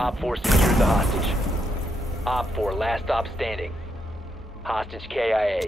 Op 4 secured the hostage. Op 4, last op standing. Hostage KIA.